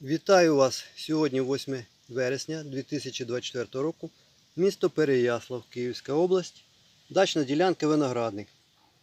Вітаю вас сьогодні 8 вересня 2024 року. Місто Переяслав, Київська область. Дачна ділянка виноградник.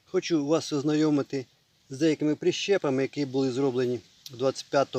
Хочу вас ознайомити з деякими прищепами, які були зроблені 25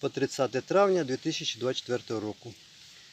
по 30 травня 2024 року.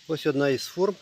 Ось одна із форм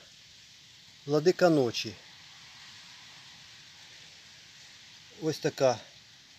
Владика ночі. Ось така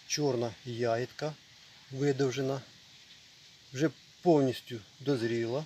чорна ягідка видовжена. Вже повністю дозріла,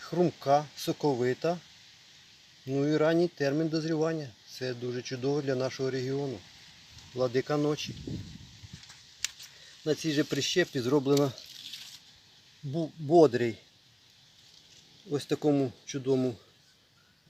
хрумка, соковита. Ну і ранній термін дозрівання. Це дуже чудово для нашого регіону. Владика ночі. На цій же прищепі зроблено бодрий. Ось такому чудовому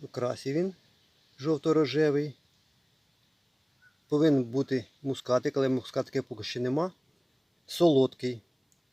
окрасі він жовто-рожевий. Повинен бути мускатик, але мускатика поки ще нема. Солодкий.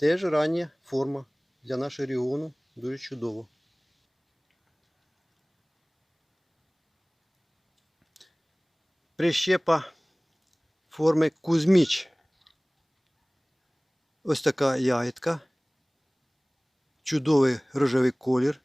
Теж рання форма для нашого регіону. Дуже чудово. Прищепа форми Кузьміч. Ось така ягідка. Чудовий рожевий колір.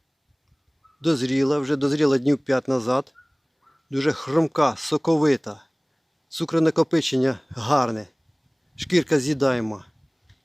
Дозріла, вже дозріла днів 5 назад. Дуже хромка, соковита. Цукронакопичення гарне. Шкірка з'їдаєма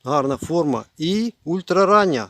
гарна форма і ультрарання,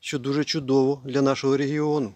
що дуже чудово для нашого регіону.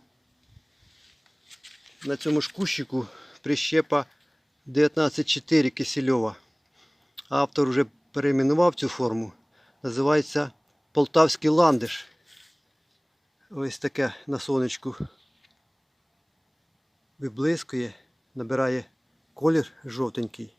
На цьому ж кущику прищепа 19.4 Кисельова. Автор вже перейменував цю форму. Називається Полтавський ландиш. Ось таке на сонечку виблискує, набирає колір жовтенький.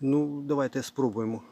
Ну, давайте спробуємо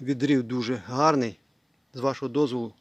відрив дуже гарний. З вашого дозволу.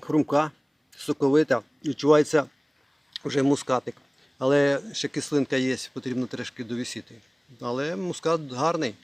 Хрумка, соковита, відчувається вже мускатик. Але ще кислинка є, потрібно трішки довісити. Але мускат гарний.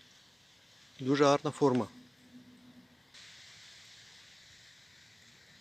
Дуже гарна форма.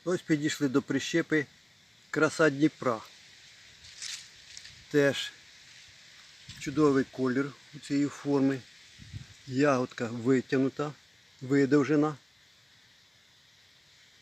Ось підійшли до прищепи краса Дніпра. Теж чудовий колір у цієї форми. Ягодка витягнута, видовжена,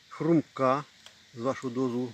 хрумка, з вашого дозволу.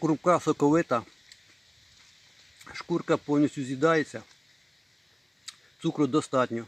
Хрумка соковита, шкурка повністю з'їдається, цукру достатньо.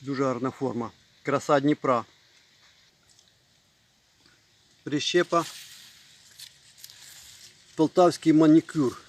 Дуже гарна форма. Краса Дніпра. Прищепа полтавський манікюр.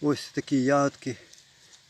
Ось такі ягодки,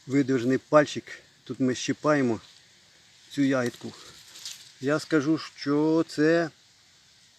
видовжений пальчик. Тут ми щипаємо цю ягідку. Я скажу, що це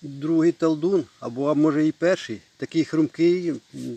другий талдун, або може і перший. Такий хрумкий,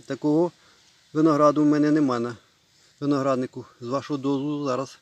такого винограду в мене нема на винограднику. З вашого дозволу зараз.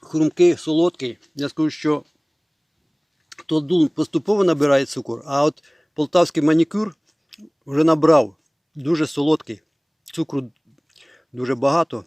Хрумкий, солодкий. Я скажу, що Толдун поступово набирає цукор, а от полтавський манікюр вже набрав. Дуже солодкий. Цукру дуже багато.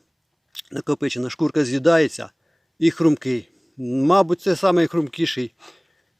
Накопичена шкурка з'їдається і хрумкий. Мабуть, це найхрумкіший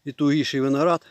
і тугіший виноград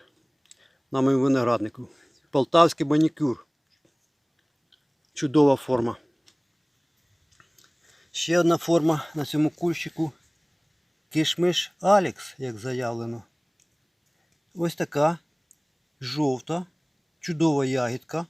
на моєму винограднику. Полтавський манікюр. Чудова форма. Ще одна форма на цьому кущику. Кишмиш Алекс, як заявлено. Ось така жовта, чудова ягідка.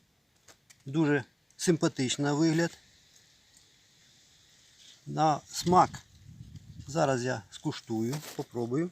Дуже симпатична вигляд. На смак. Зараз я скуштую, попробую.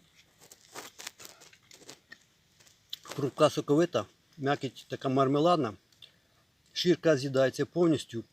Хрупка соковита, м'якіть така мармеладна. Шірка з'їдається повністю.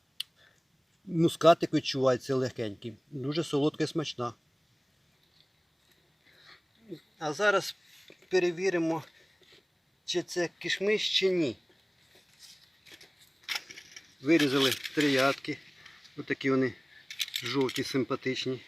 Мускатик відчувається легенький. Дуже солодка і смачна. А зараз перевіримо, чи це кишмиш, чи ні. Вирізали три ядки. Ось такі вони жовті, симпатичні.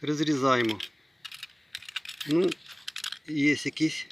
Розрізаємо. Ну, є якісь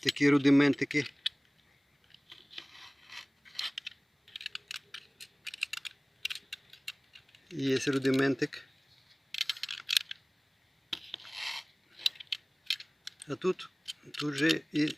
такі рудиментики. Є рудиментик. А тут, тут же і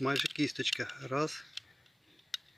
майже кісточка. Раз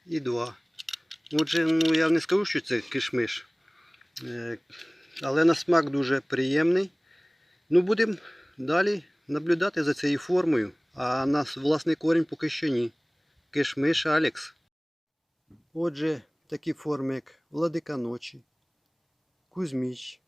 і два. Отже, ну я не скажу, що це кишмиш. Е, Але на смак дуже приємний. Ну, будемо далі наблюдати за цією формою. А на власний корінь поки що ні. Кишмиш Алекс. Отже, такі форми, як Владика ночі, Кузьміч,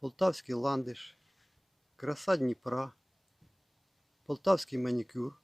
Полтавський ландиш, Краса Дніпра, Полтавський манікюр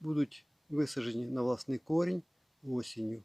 будуть висаджені на власний корінь осінню.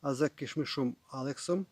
А за кишмишом Алексом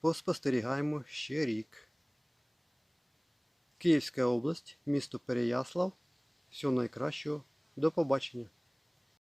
поспостерігаємо ще рік. Київська область, місто Переяслав. Всього найкращого. До побачення.